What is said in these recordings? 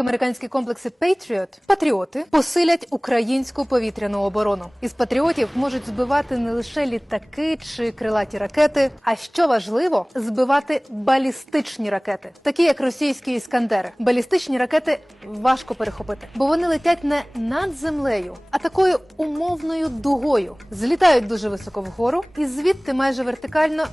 Американські комплекси Patriot, патріоти посилять українську повітряну оборону. Із патріотів можуть збивати не лише літаки чи крилаті ракети, а що важливо, збивати балістичні ракети, такі як російські іскандери. Балістичні ракети важко перехопити, бо вони летять не над землею, а такою умовною дугою. Злітають дуже високо вгору і звідти майже вертикально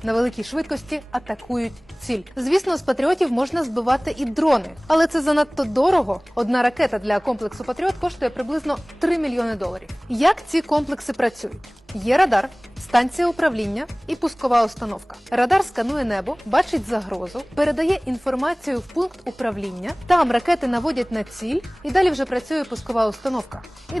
на великій швидкості атакують ціль. Звісно, з патріотів можна збивати і дрони, але це занадто дорого. Одна ракета для комплексу Патріот коштує приблизно 3 мільйони доларів. Як ці комплекси працюють? Є радар, станція управління і пускова установка. Радар сканує небо, бачить загрозу, передає інформацію в пункт управління. Там ракети наводять на ціль, і далі вже працює пускова установка. І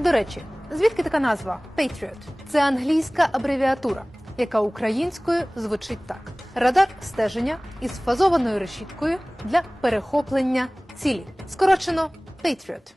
до речі, звідки така назва Patriot? Це англійська абревіатура яка українською звучить так: радар стеження із фазованою решіткою для перехоплення цілі. Скорочено Patriot.